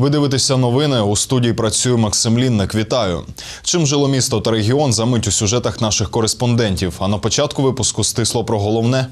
Ви дивитеся новини. У студії працює Максим Лінник. Вітаю. Чим жило місто та регіон за мить у сюжетах наших кореспондентів. А на початку випуску стисло про головне.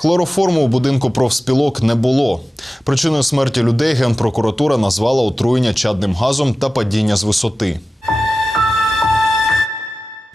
Хлороформу у будинку профспілок не було. Причиною смерті людей генпрокуратура назвала отруєння чадним газом та падіння з висоти.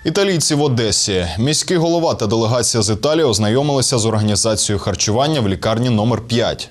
Італійці в Одесі. Міський голова та делегація з Італії ознайомилися з організацією харчування в лікарні номер 5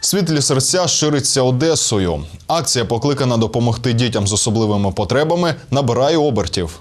Світлі серця шириться Одесою. Акція, покликана допомогти дітям з особливими потребами, набирає обертів.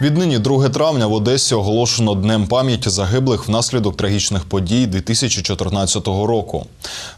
Віднині 2 травня в Одесі оголошено днем пам'яті загиблих внаслідок трагічних подій 2014 року.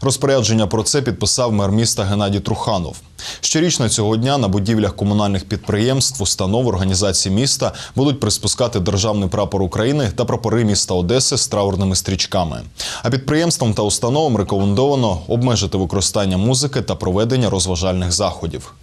Розпорядження про це підписав мер міста Геннадій Труханов. Щорічно цього дня на будівлях комунальних підприємств, установ, організацій міста будуть приспускати державний прапор України та прапори міста Одеси з траурними стрічками. А підприємствам та установам рекомендовано обмежити використання музики та проведення розважальних заходів.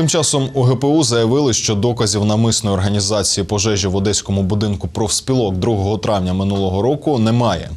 Тим часом у ГПУ заявили, що доказів намисної організації пожежі в одеському будинку профспілок 2 травня минулого року немає.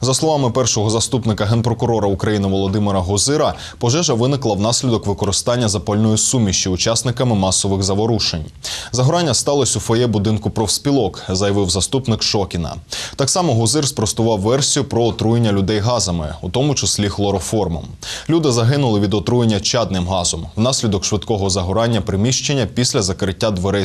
За словами першого заступника генпрокурора України Володимира Гозира, пожежа виникла внаслідок використання запальної суміші учасниками масових заворушень. Загорання сталося у фоє будинку профспілок, заявив заступник Шокіна. Так само Гозир спростував версію про отруєння людей газами, у тому числі хлороформом. Люди загинули від отруєння чадним газом внаслідок швидкого загорання приміщення після закриття дверей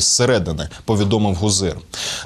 зсередини, повідомив Гузир.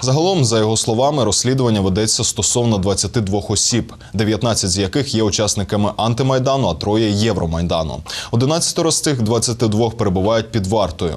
Загалом, за його словами, розслідування ведеться стосовно 22 осіб, 19 з яких є учасниками антимайдану, а троє Євромайдану. 11 з цих 22 перебувають під вартою.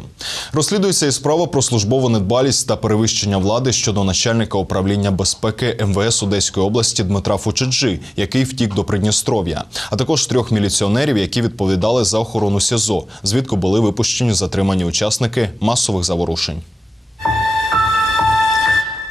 Розслідується і справа про службову недбалість та перевищення влади щодо начальника управління безпеки МВС Одеської області Дмитра Фучиджи, який втік до Придністров'я, а також трьох міліціонерів, які відповідали за охорону СІЗО, звідки були випущені затримані учасники масових заворушень.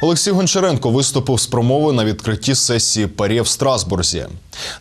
Олексій Гончаренко виступив з промови на відкритті сесії ПАРЄ в Страсбурзі.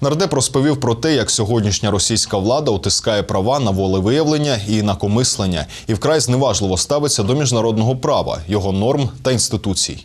Нардеп розповів про те, як сьогоднішня російська влада утискає права на волевиявлення і накомислення і вкрай зневажливо ставиться до міжнародного права, його норм та інституцій.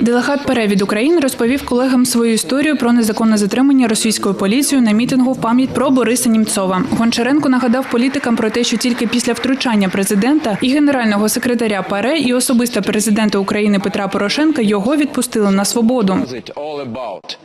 Делегат ПЕРЕ від України розповів колегам свою історію про незаконне затримання російською поліцією на мітингу в пам'ять про Бориса Німцова. Гончаренко нагадав політикам про те, що тільки після втручання президента і генерального секретаря ПАРЕ і особисто президента України Петра Порошенка його відпустили на свободу. is it all about?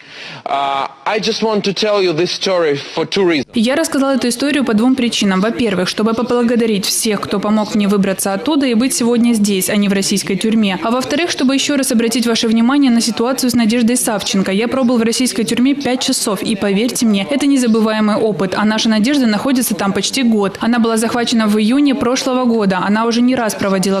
Uh, I just want to tell you this story for two reasons. Я рассказала эту историю по двум причинам. Во-первых, чтобы поблагодарить всех, кто помог мне выбраться оттуда и быть сегодня здесь, а не в российской тюрьме. А во-вторых, чтобы еще раз обратить ваше внимание на ситуацию с Надеждой Савченко. Я пробыл в российской тюрьме пять часов, и поверьте мне, это незабываемый опыт. А наша Надежда находится там почти год. Она была захвачена в июне прошлого года. Она уже не раз проводила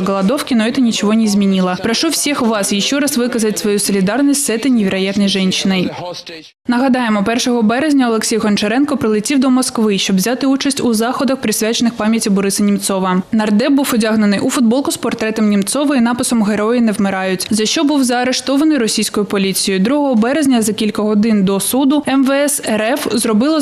голодовки, но это ничего не изменило. Прошу всех вас еще раз выказать свою солидарность с этой невероятной женщиной. The hostage. Нагадаємо, 1 березня Олексій Гончаренко прилетів до Москви, щоб взяти участь у заходах, присвячених пам'яті Бориса Німцова. Нардеп був одягнений у футболку з портретом Німцова і написом Герої не вмирають, за що був заарештований російською поліцією. 2 березня за кілька годин до суду МВС РФ зробило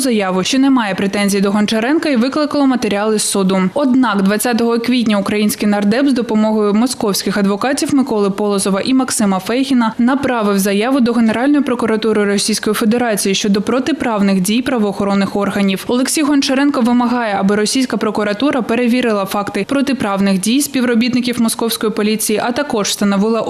заяву, що немає претензій до Гончаренка і викликало матеріали з суду. Однак, 20 квітня український нардеп з допомогою московських адвокатів Миколи Полозова і Максима Фейгіна направив заяву до Генеральної прокуратури Російської Федерації щодо протиправних дій правоохоронних органів. Олексій Гончаренко вимагає, аби російська прокуратура перевірила факти протиправних дій співробітників московської поліції, а також встановила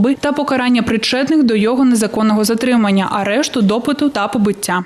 особи та покарання причетних до його незаконного затримання, арешту, допиту та побиття.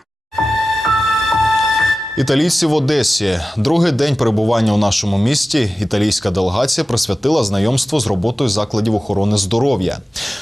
Італійці в Одесі. Другий день перебування у нашому місті італійська делегація присвятила знайомство з роботою закладів охорони здоров'я.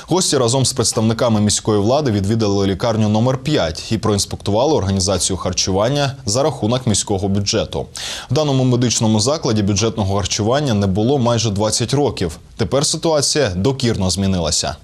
Гості разом з представниками міської влади відвідали лікарню номер 5 і проінспектували організацію харчування за рахунок міського бюджету. В даному медичному закладі бюджетного харчування не було майже 20 років. Тепер ситуація докірно змінилася.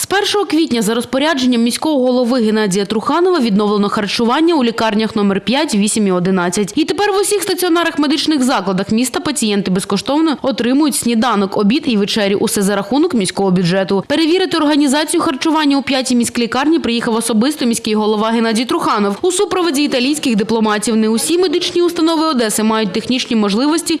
З З 1 квітня за розпорядженням міського голови Геннадія Труханова відновлено харчування у лікарнях номер 5, 8 і 11. І тепер в усіх стаціонарах медичних закладах міста пацієнти безкоштовно отримують сніданок, обід і вечерю. Усе за рахунок міського бюджету. Перевірити організацію харчування у п'ятій міськлікарні приїхав особисто міський голова Геннадій Труханов. У супроводі італійських дипломатів не усі медичні установи Одеси мають технічні можливості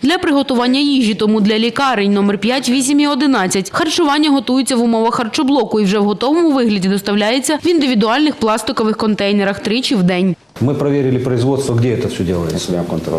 для приготування їжі. Тому для лікарень номер 5, 8 і 11 харчування готується в умовах харчоблоку і вже в готовому вигляді доставляється в індивідуальних пластикових контейнерах тричі в день. Мы проверили производство, где это все делается.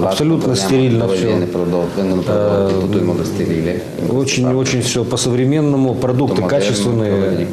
Абсолютно стерильно все. viene prodotto- vengono prodotti tutto in modo sterile. Очень, очень все по-современному, продукты качественные.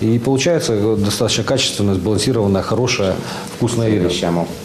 И получается э, достаточно качественная, сбалансированная, хорошая, вкусная еда.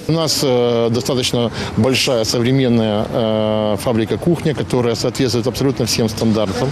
У нас э, достаточно большая современная э, фабрика кухня, которая соответствует абсолютно всем стандартам.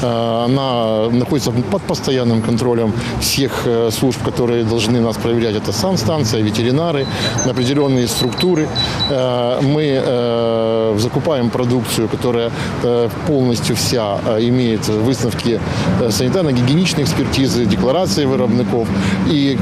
Она находится под постоянным контролем всех служб, которые должны нас проверять. Это санстанция, ветеринары, определенные структуры. Э, мы э, закупаем продукцию, которая э, полностью вся э, имеет выставки э, санитарно-гигиеничной экспертизы, декларации выробников. И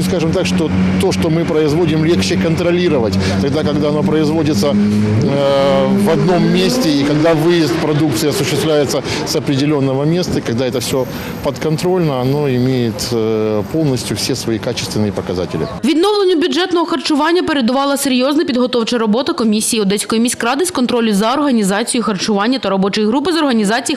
ну и скажем так, что то, что мы производим, легче контролировать, тогда, когда оно производится э, в одном месте и когда выезд продукции осуществляется с определенного места, и когда это все подконтрольно, оно имеет э, полностью все свои качественные показатели. Відновленню бюджетного харчування передувала серйозна підготовча робота комісії Одеської міськради з контролю за організацією харчування та робочої групи з організації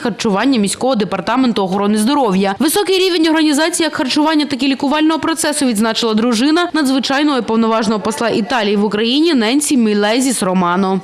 харчування міського департаменту охорони здоров'я. Високий рівень організації як харчування, так і лікувального процесу відзначила дружина надзвичайного і повноважного посла Італії в Україні Ненсі Мілезіс Романо.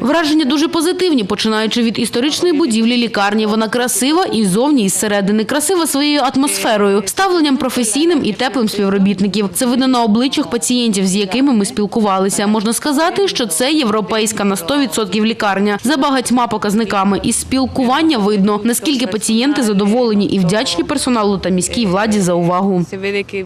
Враження дуже позитивні, починаючи від історичної будівлі лікарні. Вона красива і зовні, і зсередини. Красива своєю атмосферою, ставленням професійним і теплим співробітників. Це видно на обличчях пацієнтів, з якими ми спілкувалися. Можна сказати, що це європейська на 100% лікарня за багатьма показниками. Із спілкування видно, наскільки пацієнти задоволені і вдячні персоналу та міській владі за увагу si vede che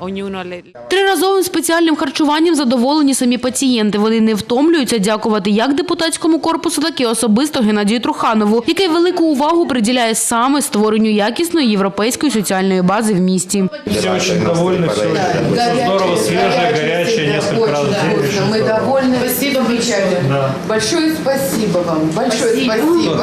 ognuno ha le, Триразовим спеціальним харчуванням задоволені самі пацієнти. Вони не втомлюються дякувати як депутатському корпусу, так і особисто Геннадію Труханову, який велику увагу приділяє саме створенню якісної європейської соціальної бази в місті. Все очень довольны, все очень здорово, свежее, горячее, несколько раз в день. вкусно. очень Мы здорово. довольны. Спасибо большое. Да. Большое спасибо вам. Большое спасибо.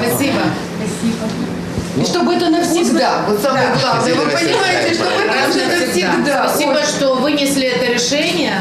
Спасибо. И чтобы это навсегда. Вот самое главное. Вы понимаете, что это уже навсегда. Спасибо, что вынесли это решение.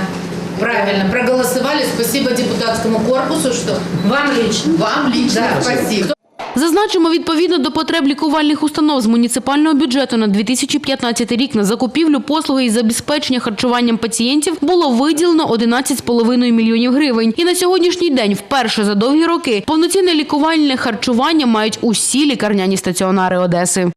Правильно, проголосовали. Спасибо депутатскому корпусу, что вам лично. Вам лично Да. спасибо. Зазначимо, відповідно до потреб лікувальних установ з муніципального бюджету на 2015 рік на закупівлю послуги і забезпечення харчуванням пацієнтів було виділено 11,5 мільйонів гривень. І на сьогоднішній день, вперше за довгі роки, повноцінне лікувальне харчування мають усі лікарняні стаціонари Одеси.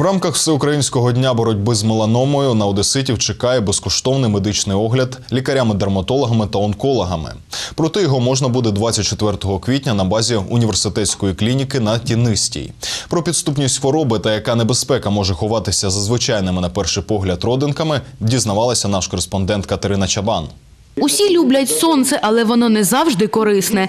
В рамках всеукраїнського дня боротьби з меланомою на одеситів чекає безкоштовний медичний огляд лікарями-дерматологами та онкологами. Пройти його можна буде 24 квітня на базі університетської клініки на Тінистій. Про підступність хвороби та яка небезпека може ховатися за звичайними на перший погляд родинками, дізнавалася наш кореспондент Катерина Чабан. Усі люблять сонце, але воно не завжди корисне.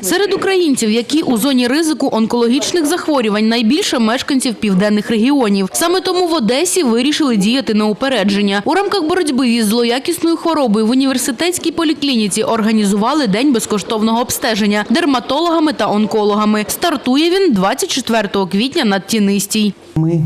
Серед українців, які у зоні ризику онкологічних захворювань, найбільше мешканців південних регіонів. Саме тому в Одесі вирішили діяти на упередження. У рамках боротьби із злоякісною хворобою в університетській поліклініці організували день безкоштовного обстеження дерматологами та онкологами. Стартує він 24 квітня на Тінистій. Мы,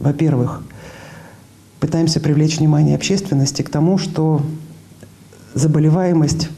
во-первых, пытаемся привлечь внимание общественности к тому, что Заболеваемость,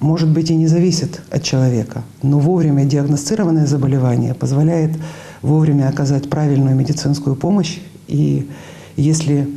может быть, и не зависит от человека, но вовремя диагностированное заболевание позволяет вовремя оказать правильную медицинскую помощь. И если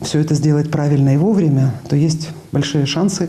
все это сделать правильно и вовремя, то есть большие шансы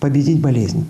победить болезнь.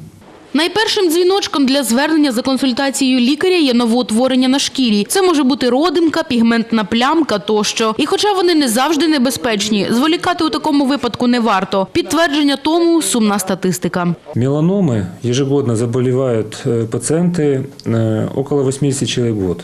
Найпершим дзвіночком для звернення за консультацією лікаря є новоутворення на шкірі. Це може бути родимка, пігментна плямка тощо. І хоча вони не завжди небезпечні, зволікати у такому випадку не варто. Підтвердження тому – сумна статистика. Меланомы ежегодно заболевают э, пациенты э, около 80 человек в год.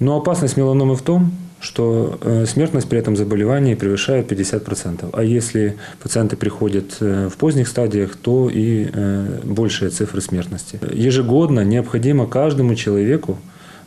Но опасность меланомы в том, что э, смертность при этом заболевании превышает 50%. А если пациенты приходят э, в поздних стадиях, то и э, большие цифры смертности. Ежегодно необходимо каждому человеку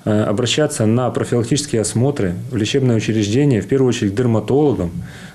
обращаться на профилактические осмотры в лечебное учреждение, в первую очередь к дерматологам,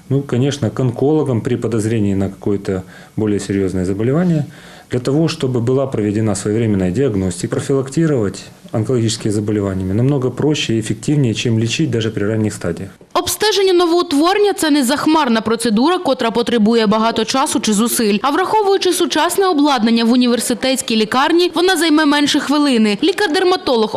ну, конечно, к онкологам при подозрении на какое-то более серьезное заболевание, для того, чтобы была проведена своевременная диагностика. Профилактировать онкологические заболевания намного проще и эффективнее, чем лечить даже при ранних стадиях. Обстеження новоутворення – це не захмарна процедура, котра потребує багато часу чи зусиль. А враховуючи сучасне обладнання в університетській лікарні, вона займе менше хвилини. Лікар-дерматолог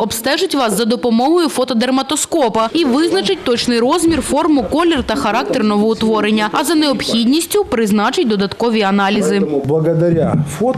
обстежить вас за допомогою фотодерматоскопа і визначить точний розмір, форму, колір та характер новоутворення. А за необхідністю призначить додаткові аналізи. Поэтому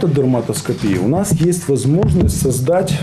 благодаря фотодерматоскопии у нас есть возможность создать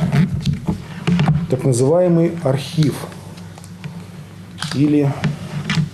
так называемый архив или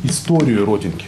историю родинки.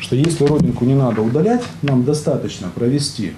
Что если родинку не надо удалять, нам достаточно провести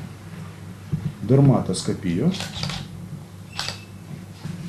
дерматоскопию,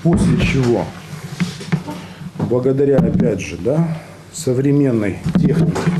после чего, благодаря, опять же, да, современной технике,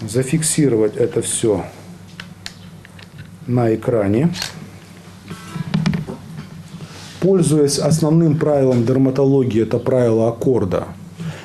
зафиксировать это все на экране. Пользуясь основным правилом дерматологии, это правило аккорда,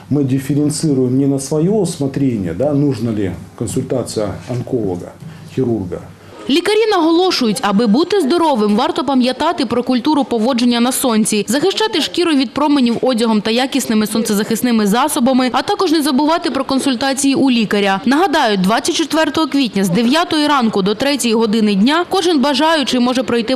мы дифференцируем не на свое усмотрение, да, нужно ли консультация онколога, хирурга, Лікарі наголошують, аби бути здоровим, варто пам'ятати про культуру поводження на сонці, захищати шкіру від променів одягом та якісними сонцезахисними засобами, а також не забувати про консультації у лікаря. Нагадаю, 24 квітня з 9 ранку до 3 години дня кожен бажаючий може пройти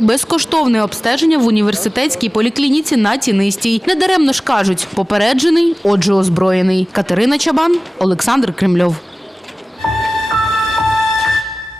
безкоштовне обстеження в університетській поліклініці на Тінистій. Недаремно ж кажуть, попереджений, отже озброєний. Катерина Чабан, Олександр Кремльов.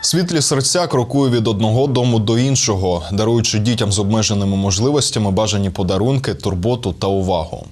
Світлі серця крокує від одного дому до іншого, даруючи дітям з обмеженими можливостями бажані подарунки, турботу та увагу.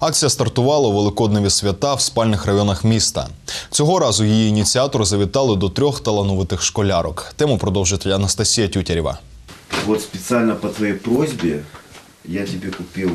Акція стартувала у великодневі свята в спальних районах міста. Цього разу її ініціатори завітали до трьох талановитих школярок. Тему продовжить Анастасія Тютярєва. Вот специально по твоей просьбе я тебе купил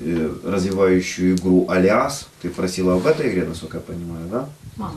э, развивающую игру Алиас. Ты просила об этой игре, насколько я понимаю, да? Мама.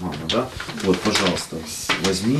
Мама, да? Вот, пожалуйста, возьми,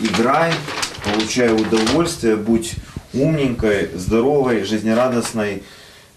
играй, получай удовольствие, будь умненькой, здоровой, жизнерадостной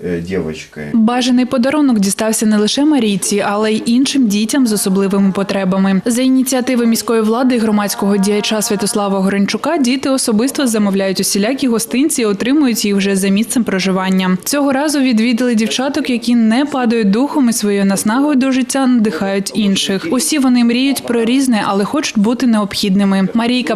э, девочкой. Бажаний подарунок дістався не лише Марійці, але й іншим дітям з особливими потребами. За ініціативи міської влади і громадського діяча Святослава Горенчука діти особисто замовляють усілякі гостинці і отримують їх вже за місцем проживання. Цього разу відвідали дівчаток, які не падають духом і своєю наснагою до життя надихають інших. Усі вони мріють про різне, але хочуть бути необхідними. Марійка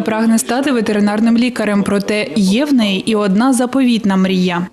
прагне стати ветеринарним лікарем, проте є в неї і одна заповітна мрія.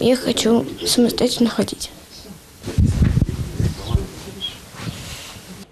Я хочу самостоятельно ходить.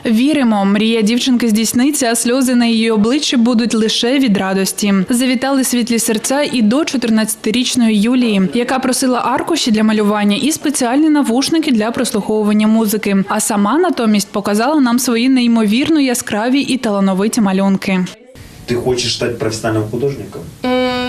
Віримо, мрія дівчинки здійсниться, а сльози на її обличчі будуть лише від радості. Завітали світлі серця і до 14-річної Юлії, яка просила аркуші для малювання і спеціальні навушники для прослуховування музики. А сама натомість показала нам свої неймовірно яскраві і талановиті малюнки. Ты хочешь стать профессиональным художником?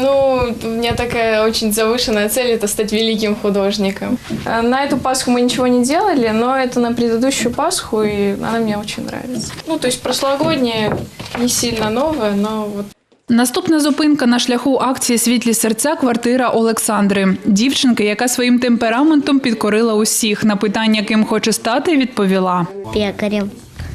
Ну, у меня такая очень завышенная цель – это стать великим художником. Э, На эту Пасху мы ничего не делали, но это на предыдущую Пасху, и она мне очень нравится. Ну, то есть прошлогодняя не сильно новая, но вот Наступна зупинка на шляху акції Світлі серця квартира Олександри. Дівчинки, яка своїм темпераментом підкорила усіх. На питання, ким хоче стати, відповіла. Пекарем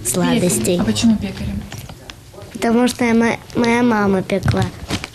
сладостей. А почему пекарем? Потому что моя, моя мама пекла,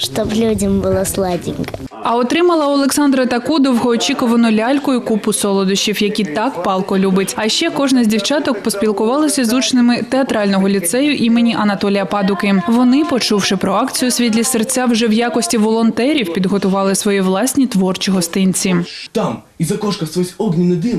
чтобы людям было сладенько. А отримала Олександра таку довгоочікувану ляльку і купу солодощів, які так палко любить. А ще кожна з дівчаток поспілкувалася з учнями театрального ліцею імені Анатолія Падуки. Вони, почувши про акцію Світлі серця, вже в якості волонтерів підготували свої власні творчі гостинці. Там из окошка сквозь огненный дым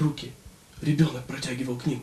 руки ребенок протягивал к ним.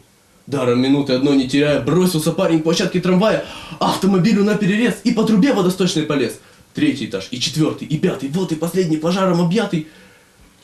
Даром минуты одной не теряя, бросился парень к площадке трамвая, автомобилю на перерез и по трубе водосточной полез. Третий этаж, и четвертый, и пятый, вот и последний пожаром объятый.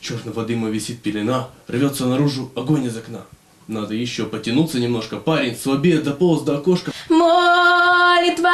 Черного дыма висит пелена, рвется наружу огонь из окна. Надо еще потянуться немножко, парень слабее дополз до окошка. Молитва,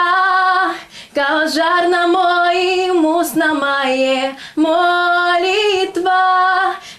кожар на мой мус на мое. молитва,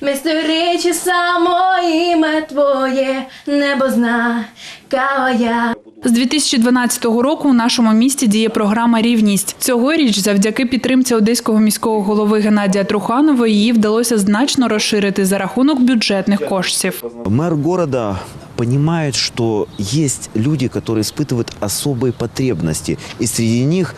вместо речи самой имя твое. небо зна, кого я. З 2012 року у нашому місті діє програма Рівність. Цьогоріч, завдяки підтримці одеського міського голови Геннадія Труханова, її вдалося значно розширити за рахунок бюджетних коштів. Мэр города понимает, что есть люди, которые испытывают особые потребности. И среди них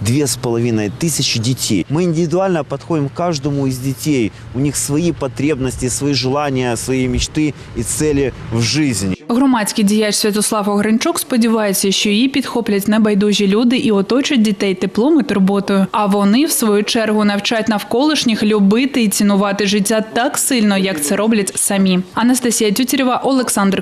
две с половиной тысячи детей. Мы индивидуально подходим к каждому из детей. У них свои потребности, свои желания, свои мечты и цели в жизни. Громадський діяч Святослав Огринчук сподівається, що її підхоплять небайдужі люди і оточать дітей теплом і турботою. А вони, в свою чергу, навчать навколишніх любити і цінувати життя так сильно, як це роблять самі. Анастасія Тютєрєва, Олександр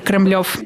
Кремльов.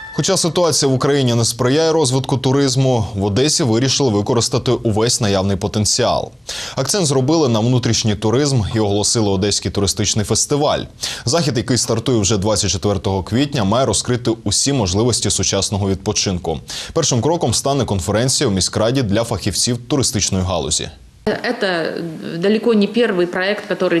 Хоча ситуація в Україні не сприяє розвитку туризму, в Одесі вирішили використати увесь наявний потенціал. Акцент зробили на внутрішній туризм і оголосили Одеський туристичний фестиваль. Захід, який стартує вже 24 квітня, має розкрити усі можливості сучасного відпочинку. Першим кроком стане конференція у міськраді для фахівців туристичної галузі. Это далеко не первый проект, который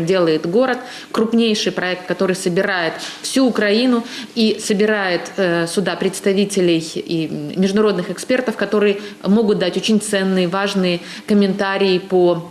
делает город, крупнейший проект, который собирает всю Украину и собирает э, сюда представителей и международных экспертов, которые могут дать очень ценные, важные комментарии по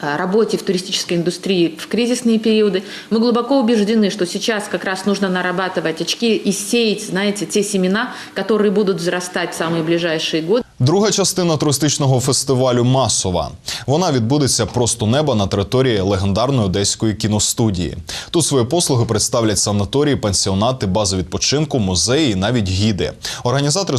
э, работе в туристической индустрии в кризисные периоды. Мы глубоко убеждены, что сейчас как раз нужно нарабатывать очки и сеять, знаете, те семена, которые будут взрастать в самые ближайшие годы. Друга частина туристичного фестивалю масова. Вона відбудеться просто неба на території легендарної одеської кіностудії. Тут свої послуги представлять санаторії, пансіонати, бази відпочинку, музеї і навіть гіди. Організатори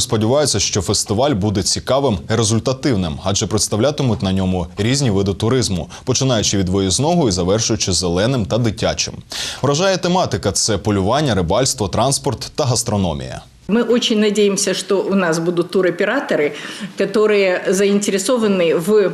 сподіваються, що фестиваль буде цікавим і результативним, адже представлятимуть на ньому різні види туризму, починаючи від виїзного і завершуючи зеленим та дитячим. Вражає тематика: це полювання, рибальство, транспорт та гастрономія. Мы очень надеемся, что у нас будут туроператоры, которые заинтересованы в э,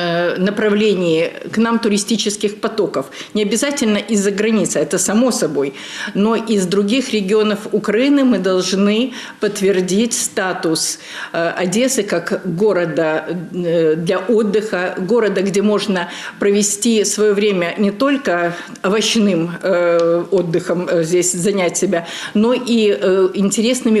направлении к нам туристических потоков. Не обязательно из-за границы, это само собой, но из других регионов Украины мы должны подтвердить статус э, Одессы как города э, для отдыха, города, где можно провести свое время не только овощным э, отдыхом э, здесь занять себя, но и э, интересными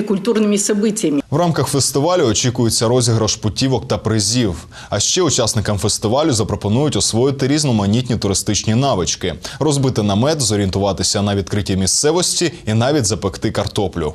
культурными событиями. В рамках фестивалю очікується розіграш путівок та призів. А ще учасникам фестивалю запропонують освоїти різноманітні туристичні навички, розбити намет, зорієнтуватися на відкритій місцевості і навіть запекти картоплю.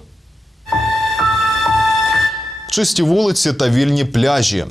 Чисті вулиці та вільні пляжі.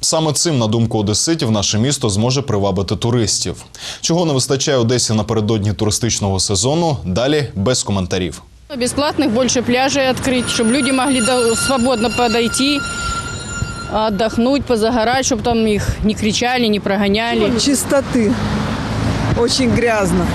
Саме цим, на думку одеситів, наше місто зможе привабити туристів. Чого не вистачає Одесі напередодні туристичного сезону? Далі без коментарів. Бесплатных больше пляжей открыть, чтобы люди могли до- свободно подойти, отдохнуть, позагорать, чтобы там их не кричали, не прогоняли. Чистоты. Очень грязно.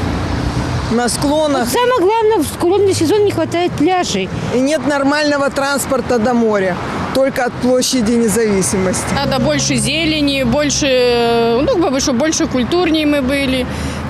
На склонах. Самое главное, в склонный сезон не хватает пляжей. И нет нормального транспорта до моря. Только от площади независимости. Надо больше зелени, больше, ну, как бы, чтобы больше культурнее мы были.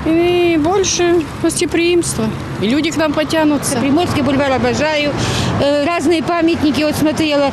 И больше гостеприимства. И люди к нам потянутся. Приморский бульвар обожаю. Э, Разные памятники вот смотрела.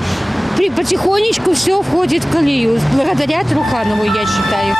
Потихонечку все входит в колею. Благодаря Труханову, я считаю.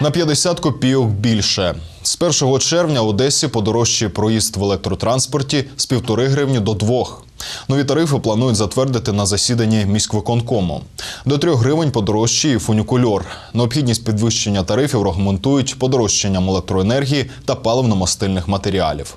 На 50 копійок більше. З 1 червня в Одесі подорожчає проїзд в електротранспорті з півтори гривні до двох. Нові тарифи планують затвердити на засіданні міськвиконкому. До трьох гривень подорожчає фунікульор. Необхідність підвищення тарифів регламентують подорожчанням електроенергії та паливно-мастильних матеріалів.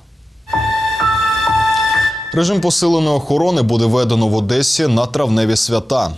Режим посиленої охорони буде введено в Одесі на травневі свята.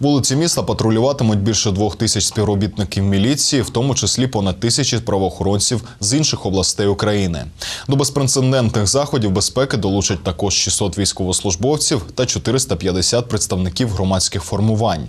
Вулиці міста патрулюватимуть більше двох тисяч співробітників міліції, в тому числі понад тисячі правоохоронців з інших областей України. До безпрецедентних заходів безпеки долучать також 600 військовослужбовців та 450 представників громадських формувань.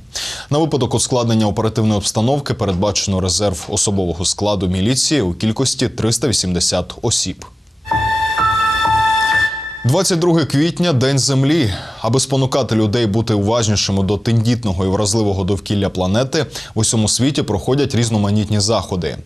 На випадок ускладнення оперативної обстановки передбачено резерв особового складу міліції у кількості 380 осіб. 22 квітня день землі. Аби спонукати людей бути уважнішими до тендітного і вразливого довкілля планети, в усьому світі проходять різноманітні заходи.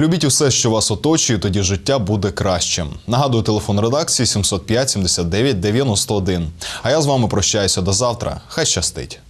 Любіть усе, що вас оточує, тоді життя буде кращим. Нагадую, телефон редакції 705 79 91. А я з вами прощаюся до завтра. Хай щастить.